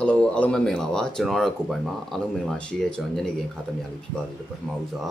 Hello အားလုံးပဲမင်္ဂလာပါကျွန်တော်ကတော့ကိုပိုင်ပါအားလုံးမင်္ဂလာရှိရဲကျွန်တော်ညနေခင်းခါသမ ्या လေးဖြစ်ပါလိမ့်လို့ပထမဦးစွာ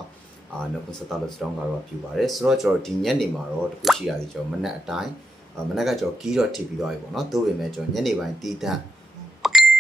အာနှုတ်ခွန်းဆက်တာလို့စတောင်းကတော့ပြုပါတယ်ဆိုတော့ကျွန်တော်ဒီညနေမှာတော့တခုရှိရတယ်ကျွန်တော်မနက်အတိုင်းအာမနက်ကကျွန်တော်ကီးတော့ထိပ်ပြီးသွားပြီပေါ့နော်သို့ပေမဲ့ကျွန်တော်ညနေပိုင်းတီးတန့်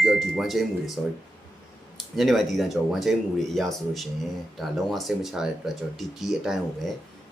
ကျွန်တော်ဒီ one chain မူတွေ sorry ညနေပိုင်းတီးတန့်ကျွန်တော် one chain မူတွေအရာဆိုလို့ရှိရင်ဒါလုံးဝစိတ်မချတဲ့အတွက်ကျွန်တော်ဒီကီးအတိုင်းကိုပဲ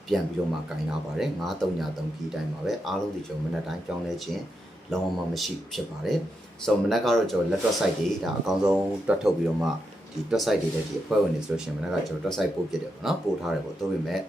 ပြန်ပြီးတော့မှကင်လာပါတယ်9 3ည3ကီးအတိုင်းပါပဲအားလုံးဒီကျွန်တော်မနက်တိုင်းပြောင်းလဲခြင်း လုံးဝမှမရှိဖြစ်ပါတယ်ဆိုမနက်ကတော့ကျွန်တော် laptop site တွေဒါအကောင်းဆုံးတွတ်ထုတ်ပြီးတော့မှဒီ twist site တွေလည်းဒီအဖွဲ့ဝင်တွေဆိုလို့ရှိရင်မနက်ကကျွန်တော် twist site ပို့ပြတယ်ပေါ့နော်ပို့ထားတယ်ပေါ့သို့ပေမဲ့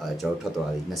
အဲကျွန်တော်ထွက်သွားပြီ23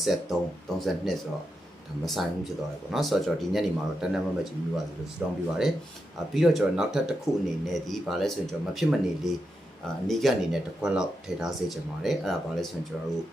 32ဆိုတော့ဒါမဆိုင်ဘူးဖြစ်သွားတယ်ပေါ့နော်ဆိုတော့ကျွန်တော်ဒီညနေမှာတော့တန်းတန်းမမကြီးပြီးပါသလိုစတောင်းပြပါတယ်အာပြီးတော့ကျွန်တော်နောက်ထပ်တစ်ခုအနေနဲ့ဒီဗာလဲဆိုရင်ကျွန်တော်မဖြစ်မနေလေးအာအနီးကအနေနဲ့တစ်ခွက်လောက်ထည့်ထားစေချင်ပါတယ်အဲ့ဒါဗာလဲဆိုရင်ကျွန်တော်တို့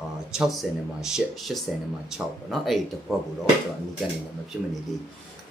အာ60နဲ့မှ8 80နဲ့မှ6ပေါ့နော်အဲ့ဒီတစ်ခွက်ကိုတော့ကျွန်တော်အနီးကအနေနဲ့မဖြစ်မနေလေး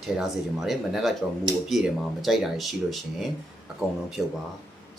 ထည့်ထားစေချင်ပါတယ်မနက်ကကျွန်တော်မူအပြည့်တယ်မှာမကြိုက်တာရှိလို့ရှိရင်အကုန်လုံးဖြုတ်ပါ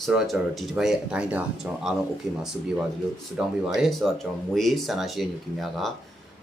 ဆိုတော့ကျွန်တော်ဒီတစ်ပတ်ရဲ့အတိုင်းအတာကျွန်တော်အားလုံး okay မှာစုပြပါသလိုဆူတောင်းပေးပါတယ်ဆိုတော့ကျွန်တော်မွေးဆန္ဒရှိတဲ့ညူကီများက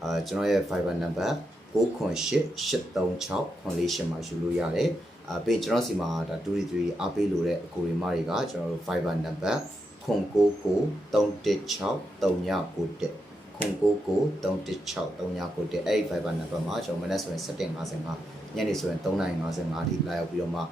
အာကျွန်တော်ရဲ့ Viber number 998 836မှာယူလို့ရတယ် အာပြီးကျွန်တော်စီမှာဒါ23အားပေးလို့တဲ့အကိုရီမတွေကကျွန်တော်တို့ Viber number 099316 3991 099316 3991အဲ့ဒီ Viber number မှာကျွန်တော်မနေ့ဆိုရင်7:55ညနေဆိုရင်3:55အထိလာရောက်ပြီးတော့မှ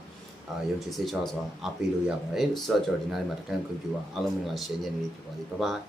အာရုံချစိတ်ချစွာအားပေးလို့ရပါတယ်ဆိုတော့ကျွန်တော်ဒီနေ့မှာတကန့်ခွင့်ပြုပါအားလုံးမင်္ဂလာရှင်းညနေလေးဖြစ်ပါသည်ဘိုင်ဘိုင်